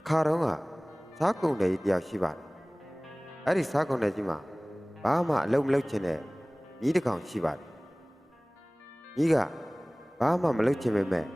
တစ်ခါတော့ကစားကုန်တယ်ကြီးတယောက်ရှိပါတယ်အဲ့ဒီစားကုန်တယ်ကြီးမှာဘာမှအလုပ်မလုပ်ချင်တဲ့ညီးတစ်ကောင်ရှိပါတယ်ညီးကဘာမှမလုပ်ချင်ပေမဲ့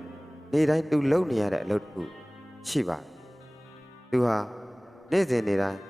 နေတိုင်းသူလုပ်နေရတဲ့အလုပ်တစ်ခုရှိပါတယ်သူဟာနေ့စဉ်နေတိုင်း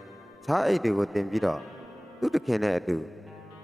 စားအိတ်တွေကိုတင်ပြီးတော့သူ့တခင်နဲ့အတူ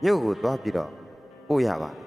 မြို့ကိုသွားပြီးတော့ပို့ရပါတယ်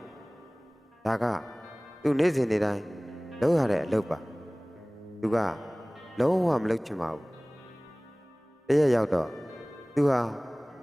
ဒါကသူနေ့စဉ်နေတိုင်းလုပ်ရတဲ့အလုပ်ပါသူက လုံးဝမလုပ်ချင်ပါဘူးတရက်ရောက်တော့သူဟာ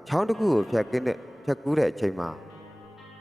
ချောင်းတစ်ခုကိုဖြတ်ကင်းတဲ့ဖြတ်ကူးတဲ့အချိန်မှာ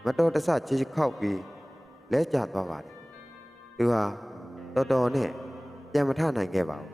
မတော်တဆခြေခောက်ပြီးလဲကျသွားပါတယ်သူဟာတော်တော်နဲ့ပြန်မထနိုင်ခဲ့ပါဘူး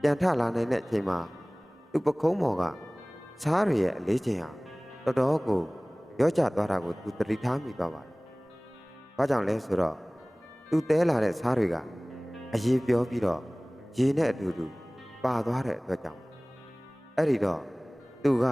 ပြန်ထလာနိုင်တဲ့အချိန်မှာသူပခုံးမော်ကစားရရဲ့အလေးချိန်ဟာတော်တော်ကိုရောကျသွားတာကိုသူသတိထားမိသွားပါတယ်။ဘာကြောင့်လဲဆိုတော့သူတဲလာတဲ့စားတွေကအရေးပြောပြီးတော့ ရေနဲ့အတူတူပါသွားတဲ့အတွက်ကြောင့်အဲ့ဒီတော့သူက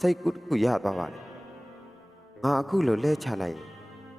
စိတ်ကူးတစ်ခုရသွားပါတယ်။ငါအခုလိုလဲချလိုက်ရင်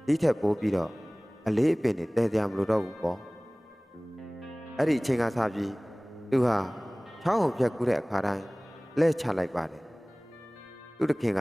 ဒီထက်ပိုပြီးတော့အလေးအပင်တွေတဲကြမလို့တော့ဘူးပေါ့။အဲ့ဒီအချိန်ကစပြီးသူဟာချောင်းကိုဖြတ်ကူးတဲ့အခါတိုင်းလဲချလိုက်ပါတယ်။သူတခင်က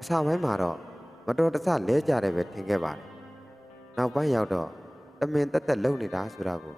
အစာပိုင်းမှာတော့မတော်တဆလဲကြတယ်ပဲထင်ခဲ့ပါတယ်။နောက်ပိုင်းရောက်တော့တမင်တက်တက်လုံနေတာဆိုတာကို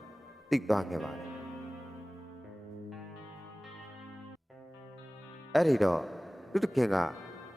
သိသွားခဲ့ပါတယ်။ အဲ့ဒီတော့သူတခင်က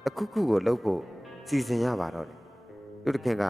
အခုခုကိုလှုပ်ဖို့စီစဉ်ရပါတော့တယ်။သူတခင်က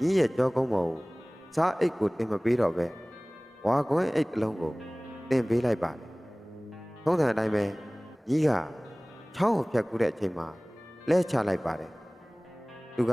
ညီရဲ့ကြောကုန်းပေါ်ကိုစားအိတ်ကိုတင်မပေးတော့ပဲဝါကွင်းအိတ်တစ်လုံးကိုတင်ပေးလိုက်ပါတယ်။ထုံးစံအတိုင်းပဲညီကချောင်းကိုဖြတ်ကူးတဲ့အချိန်မှာလဲချလိုက်ပါတယ်။သူက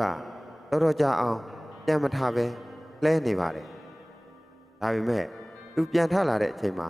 တော်တော်ကြာအောင်ပြန်မထားပဲလဲနေပါတယ်။ဒါပေမဲ့သူပြန်ထလာတဲ့အချိန်မှာ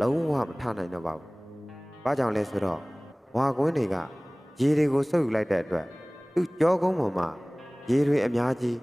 လုံးဝမထနိုင်တော့ပါဘူး။ဘာကြောင့်လဲဆိုတော့ ဝါကွင်းတွေကရေတွေကိုစုပ်ယူလိုက်တဲ့အတွက်သူ့ကြောကုန်းပေါ်မှာရေတွေအများကြီး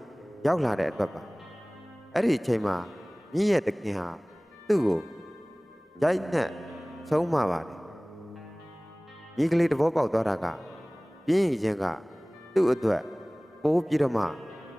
ရောက်လာတဲ့အတွက်ပါ။အဲ့ဒီအချိန်မှာမြင့်ရဲ့တခင်ဟာသူ့ကိုရိုက်နှက်ဆုံးမပါတယ်။ညီကလေးတဘောပေါက်သွားတာကပြင်းရင်ကသူ့အတွက်ပိုးပြီးတော့မှ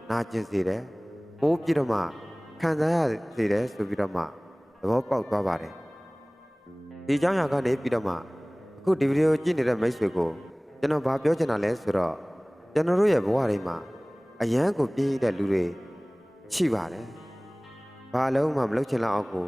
နာကျင်စေတယ်။ပိုးပြီးတော့မှခံစားရစေတယ်ဆိုပြီးတော့မှသဘောပေါက်သွားပါတယ်။ဒီเจ้าညာကနေပြီးတော့မှ အခုဒီဗီဒီယိုကြည့်နေတဲ့မိတ်ဆွေကိုကျွန်တော်ဗာပြောချင်တာလဲဆိုတော့ကျွန်တော်တို့ရဲ့ဘဝတွေမှာအယမ်းကိုပြင်းရတဲ့လူတွေရှိပါတယ်။ဘာလုံးမှမလုပ်ချင်လောက်အောင်ကို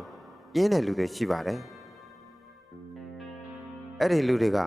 ပြင်းတဲ့လူတွေရှိပါတယ်။အဲ့ဒီလူတွေက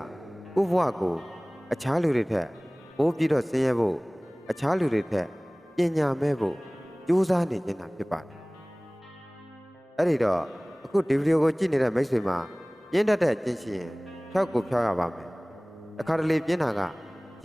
ကိုယ့်ဘဝကိုအခြားလူတွေထက်ပိုးပြီးတော့ဆင်းရဲဖို့အခြားလူတွေထက်ပညာမဲ့ဖို့ကြိုးစားနေနေတာဖြစ်ပါတယ်။အဲ့ဒီတော့အခုဒီဗီဒီယိုကိုကြည့်နေတဲ့မိတ်ဆွေမှာပြင်းတတ်တဲ့ကျင့်ရှင်ရင် ဖြောက်ကိုဖြောက်ရပါမယ်။အခါတလေပြင်းတာက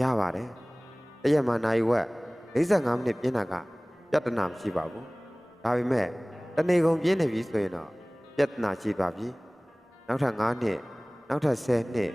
ရပါတယ်။တရက်မှနိုင်ဝက်45မိနစ်ပြင်းတာကပြဿနာမရှိပါဘူး။ဒါပေမဲ့တနေ့ကုန်ပြင်းနေပြီဆိုရင်တော့ပြဿနာရှိပါပြီ။နောက်ထပ်9နှစ်နောက်ထပ်10နှစ်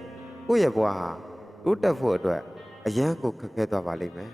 ကိုယ့်ရဲ့ဘဝဟာတိုးတက်ဖို့အတွက်အရန်ကိုခက်ခဲသွားပါလိမ့်မယ်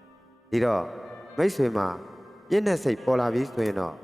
။ဒီတော့မိတ်ဆွေမှာပြင်းတဲ့စိတ်ပေါ်လာပြီဆိုရင်တော့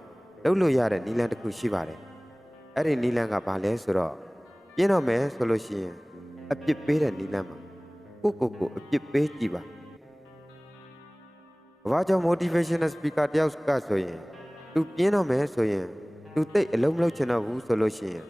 လုပ်လို့ရတဲ့နီလန်တစ်ခုရှိပါတယ်။အဲ့ဒီနီလန်ကဘာလဲဆိုတော့ ပြင်းတော့မယ်ဆိုလို့ရှိရင်အပြစ်ပေးတဲ့နီလန်မှာကိုကိုကိုအပြစ်ပေးကြည့်ပါ။ဘာကြောင့် motivational speaker တယောက်ကဆိုရင်သူပြင်းတော့မယ်ဆိုရင်သူတိတ်အလုံးမလုံးချင်တော့ဘူးဆိုလို့ရှိရင်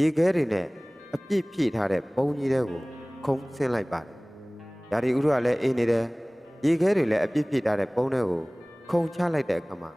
ရေခဲတွေနဲ့အပြစ်ဖြည့်ထားတဲ့ပုံကြီးတွေကိုခုံဆင်းလိုက်ပါတယ်။ဓာရီဥရကလည်းအေးနေတယ်။ရေခဲတွေလည်းအပြစ်ဖြည့်ထားတဲ့ပုံတွေကိုခုံချလိုက်တဲ့အခါမှာ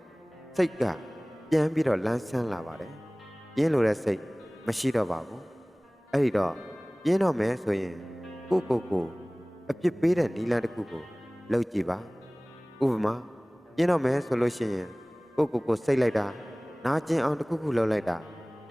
စိတ်ကပြန်ပြီးတော့လန်းဆန်းလာပါတယ်။ပြင်းလို့တဲ့စိတ် မရှိတော့ပါဘူး။အဲ့ဒီတော့ပြင်းတော့မယ်ဆိုရင်ကိုကိုကိုအပြစ်ပေးတဲ့နီလန်တစ်ခုကိုလှုပ်ကြည့်ပါ။ဥပမာပြင်းတော့မယ်ဆိုလို့ရှိရင်ကိုကိုကိုစိတ်လိုက်တာနာကျင်အောင်တစ်ခုခုလှုပ်လိုက်တာ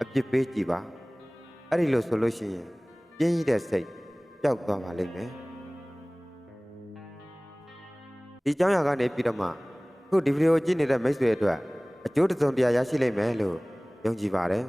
အပြစ်ပေးကြည့်ပါ။အဲ့ဒီလိုဆိုလို့ရှိရင်ပြင်းရတဲ့စိတ်ပျောက်သွားပါလိမ့်မယ်ဒီเจ้าရကနေပြီးတော့မှခုဒီဗီဒီယိုကြည့်နေတဲ့မိတ်ဆွေအတွက်အကျိုးတစ်စုံတရာရရှိလိမ့်မယ်လို့ယုံကြည်ပါတယ်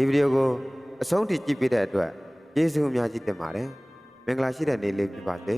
ဒီဗီဒီယိုကိုအဆုံးထိကြည့်ပေးတဲ့အတွက်ကျေးဇူးအများကြီးတင်ပါတယ်မင်္ဂလာရှိတဲ့နေ့လေးဖြစ်ပါစေ